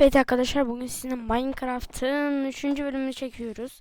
Evet arkadaşlar bugün sizinle Minecraft'ın 3. bölümünü çekiyoruz.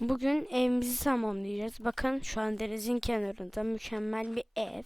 Bugün evimizi tamamlayacağız. Bakın şu an denizin kenarında mükemmel bir ev.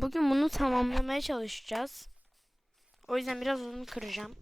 Bugün bunu tamamlamaya çalışacağız. O yüzden biraz onu kıracağım.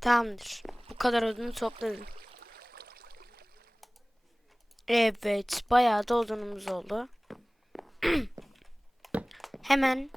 Tamamdır. Bu kadar odunu topladım. Evet, bayağı da odunumuz oldu. Hemen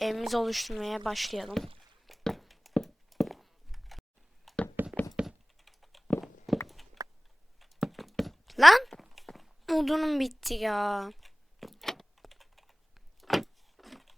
evimizi oluşturmaya başlayalım. Lan odunum bitti ya.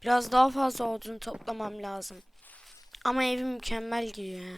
Biraz daha fazla odun toplamam lazım. Ama evim mükemmel gidiyor ya.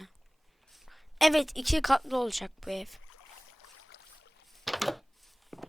Evet iki katlı olacak bu ev.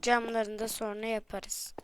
Camlarını da sonra yaparız.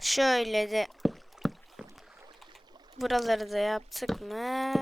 Şöyle de buraları da yaptık mı?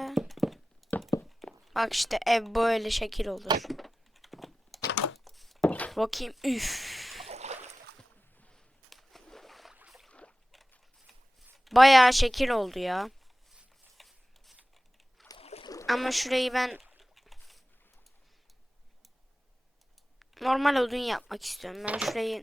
Bak işte ev böyle şekil olur. Bakayım. Üf. Bayağı şekil oldu ya. Ama şurayı ben normal odun yapmak istiyorum. Ben şurayı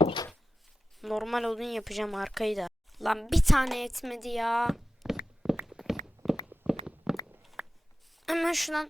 normal odun yapacağım arkayı da. Lan bir tane etmedi ya. Hemen şuradan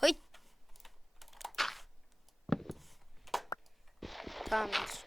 Hıy. Tamamdır.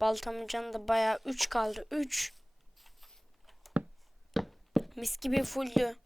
Baltamın canı da bayağı 3 kaldı. 3. Mis gibi fulldü.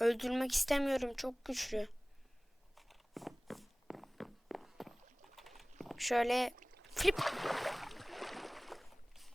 Öldürmek istemiyorum. Çok güçlü. Şöyle flip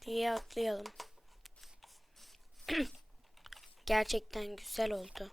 diye atlayalım. Gerçekten güzel oldu.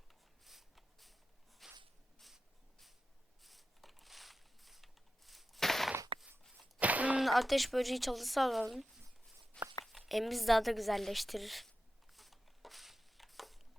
Hmm, ateş böceği çalısı alalım. Evimiz daha da güzelleştirir.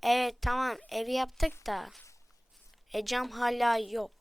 Evet tamam evi yaptık da. E cam hala yok.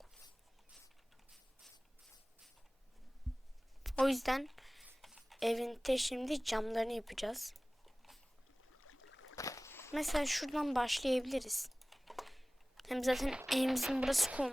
O yüzden evin de şimdi camlarını yapacağız. Mesela şuradan başlayabiliriz. Hem zaten evimizin burası kum.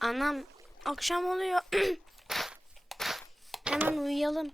Anam akşam oluyor. Hemen uyuyalım.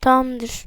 Tamamdır.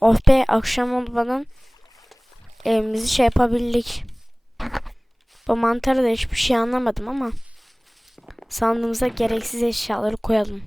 Oh be akşam olmadan evimizi şey yapabildik. Bu mantarı da hiçbir şey anlamadım ama sandığımıza gereksiz eşyaları koyalım.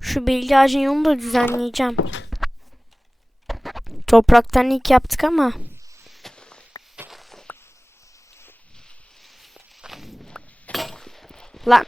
Şu bilgi ağacın yolunu da düzenleyeceğim. Topraktan ilk yaptık ama Lan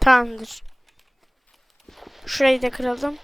Tamamdır. Şurayı da kıralım.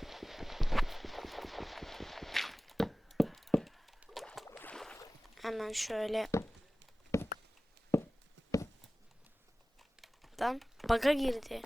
Hemen şöyle. Lan baga girdi.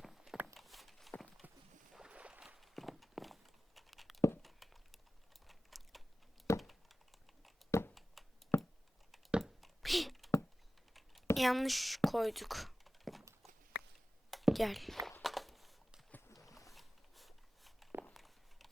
Yanlış koyduk. Gel.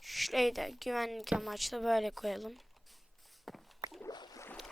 Şurayı da güvenlik amaçlı böyle koyalım.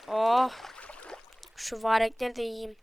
Oh. Şu varekleri de yiyeyim.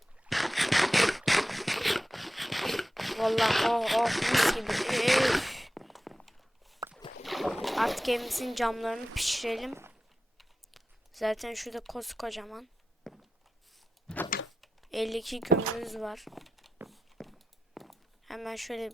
Vallahi oh oh mis gibi. Üf. Artık evimizin camlarını pişirelim. Zaten şurada koskocaman. 52 kömürümüz var. Hemen şöyle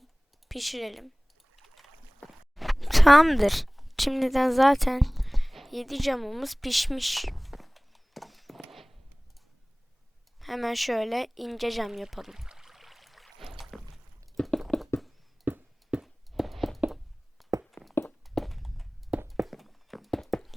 pişirelim. Tamamdır. Şimdiden zaten 7 camımız pişmiş. Hemen şöyle ince cam yapalım.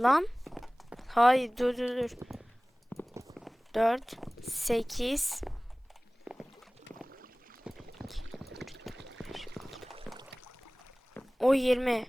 Lan. Hayır dur dur dur. 4 8 O 20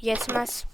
yetmez.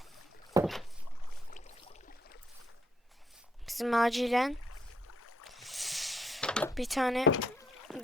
Bizim acilen bir tane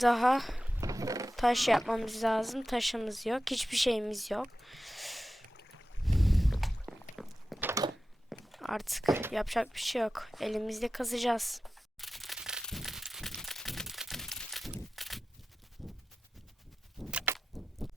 daha taş yapmamız lazım. Taşımız yok. Hiçbir şeyimiz yok. Artık yapacak bir şey yok. Elimizde kazacağız.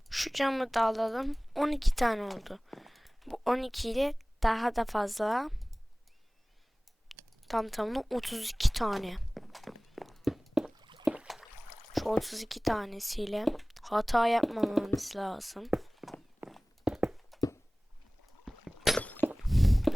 Şu camı da alalım. 12 tane oldu. Bu 12 ile daha da fazla. Tam tamına 32 tane. Şu 32 tanesiyle hata yapmamamız lazım.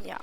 Ya.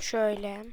Şöyle.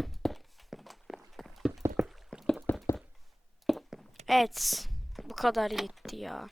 Evet. Bu kadar yetti ya.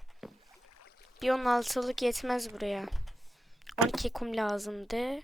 Bir 16'lık yetmez buraya. 12 kum lazımdı.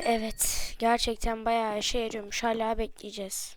Evet. Gerçekten bayağı işe yarıyormuş. Hala bekleyeceğiz.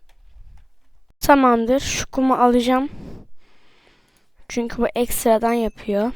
Tamamdır. Şu kumu alacağım. Çünkü bu ekstradan yapıyor.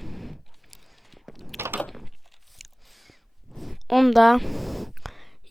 Onu da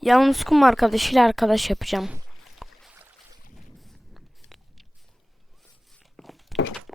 yalnız kum arkadaşıyla arkadaş yapacağım.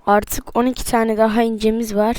Artık 12 tane daha incemiz var.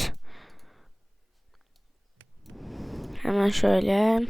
Hemen şöyle.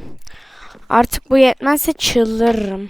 Artık bu yetmezse çıldırırım.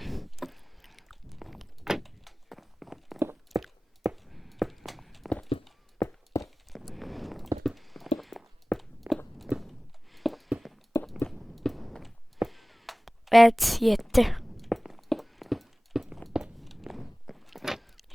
Evet yetti.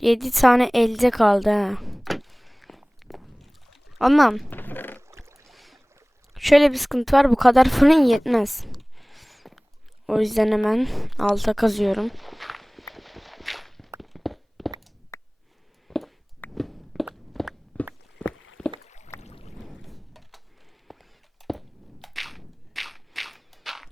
7 tane elde kaldı ha. Anlam. Şöyle bir sıkıntı var. Bu kadar fırın yetmez. O yüzden hemen alta kazıyorum.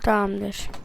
Tamamdır.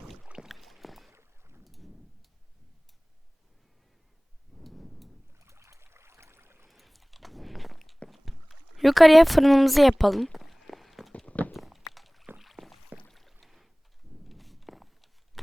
Yukarıya fırınımızı yapalım.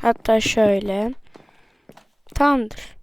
Hatta şöyle. Tamamdır.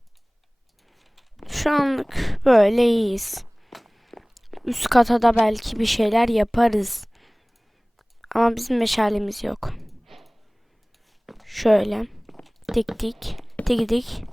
Şu anlık böyle iyiyiz. Üst kata da belki bir şeyler yaparız. Ama bizim meşalemiz yok. Şöyle. Dik dik. Dik dik.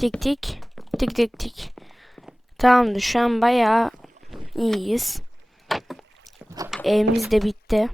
Dik dik. Dik dik dik. Tamamdır. Şu an bayağı iyiyiz. Evimiz de bitti.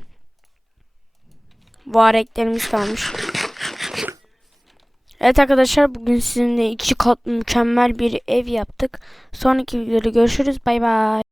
Vareklerimiz kalmış. Evet arkadaşlar bugün sizinle iki katlı mükemmel bir ev yaptık. Sonraki videoda görüşürüz. Bay bay.